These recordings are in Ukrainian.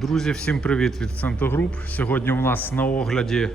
Друзі, всім привіт від Центогруп. Сьогодні у нас на огляді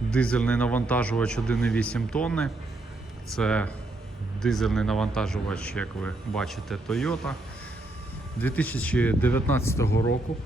дизельний навантажувач 1,8 тонни. Це дизельний навантажувач, як ви бачите, Toyota 2019 року.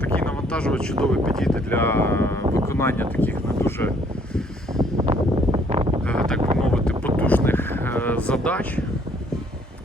Такий навантажувач чудово підійде для виконання таких не дуже, е, так би мовити, потужних е, задач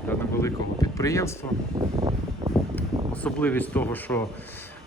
для невеликого підприємства. Особливість того, що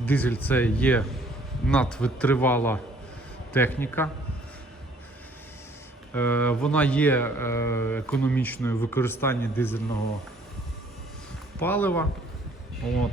дизель це є надвитривала техніка. Е, Вона є е, економічною в використанні дизельного палива. От.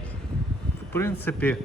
В принципі,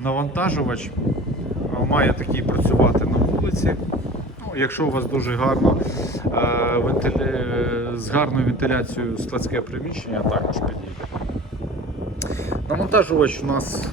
навантажувач е, має такий працювати на вулиці. Ну, якщо у вас дуже гарно вентилі... е, з гарною вентиляцією складське приміщення, також підійде. Навантажувач у нас,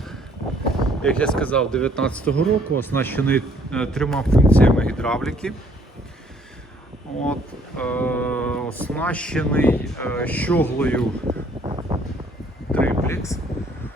як я сказав, 19-го року оснащений е, трьома функціями гідравліки. От, е, оснащений е, щоглою триплекс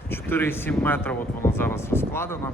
4,7 метра. От вона зараз розкладена.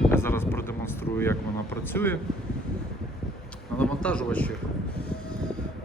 Я зараз продемонструю, як вона працює. На навантажувачі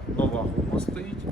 нова гума стоїть.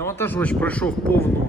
Навантажувач пройшов повну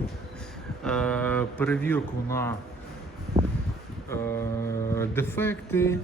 е, перевірку на е, дефекти,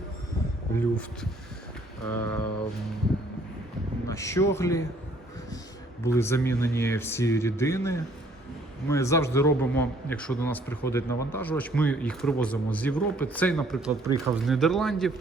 люфт е, на щоглі, були замінені всі рідини. Ми завжди робимо, якщо до нас приходить навантажувач, ми їх привозимо з Європи. Цей, наприклад, приїхав з Нідерландів.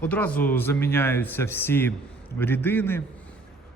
Одразу заміняються всі рідини,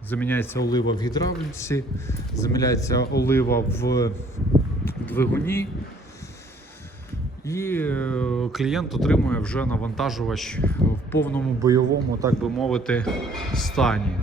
заміняється олива в гідравліці, заміняється олива в двигуні. І е, клієнт отримує вже навантажувач в повному бойовому, так би мовити, стані.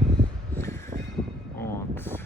От.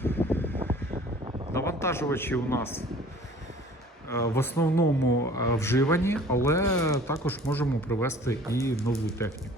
Навантажувачі у нас е, в основному е, вживані, але також можемо привезти і нову техніку.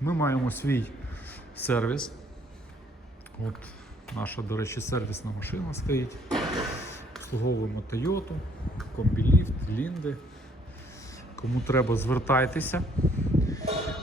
Ми маємо свій сервіс. От наша, до речі, сервісна машина стоїть. Обслуговуємо Toyota, комбіліфт, Лінди. Кому треба, звертайтеся.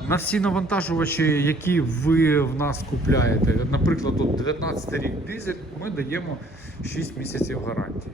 На всі навантажувачі, які ви в нас купляєте, наприклад, от 19 рік дизель, ми даємо 6 місяців гарантії.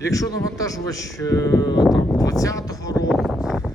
Якщо навантажувач е, там, 20-го року,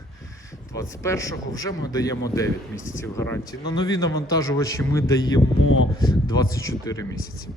21-го, вже ми даємо 9 місяців гарантії. На нові навантажувачі ми даємо 24 місяці.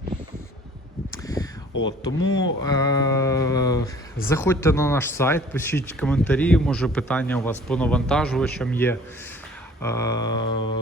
От, тому е- заходьте на наш сайт, пишіть коментарі, може питання у вас по навантажувачам є. Е-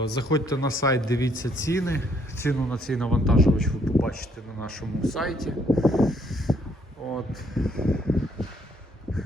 заходьте на сайт, дивіться ціни. Ціну на цей навантажувач ви побачите на нашому сайті. От.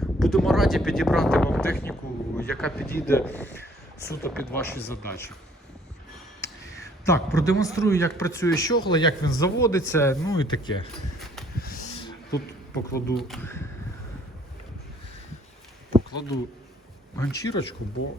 Будемо раді підібрати вам техніку, яка підійде суто під ваші задачі. Так, продемонструю, як працює щогла, як він заводиться, ну і таке. Тут покладу, покладу ганчірочку, бо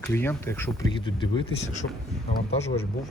клієнти, якщо приїдуть дивитися, щоб навантажувач був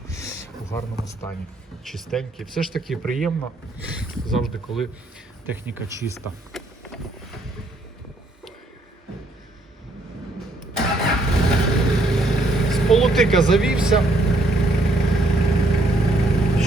у гарному стані, чистенький. Все ж таки приємно завжди, коли техніка чиста. Полутика завівся.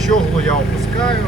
Щоглу я опускаю.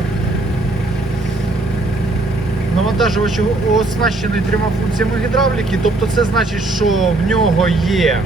Навантажувач оснащений трьома функціями гідравліки, тобто це значить, що в нього є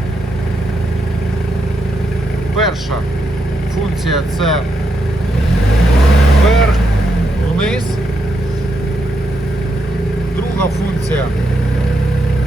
перша функція це вверх, вниз. Друга функція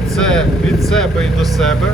це від себе і до себе.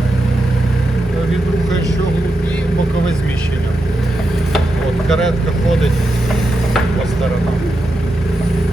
Відрухає щоглу і бокове зміщення. От, каретка ходить по сторонам.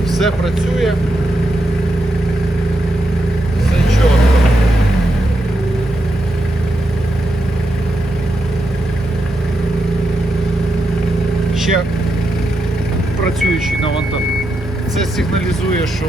Все працює. Все чітко. Ще працюючий навантаж. Це сигналізує, що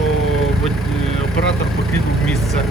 оператор покинув місце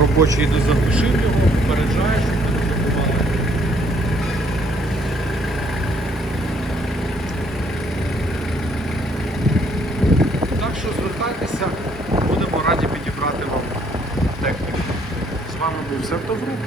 робоче і не заглушив його, попереджає, щоб ми не забували. звертайтеся, будемо раді підібрати вам техніку. З вами був Сертогруп.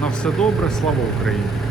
На все добре, слава Україні!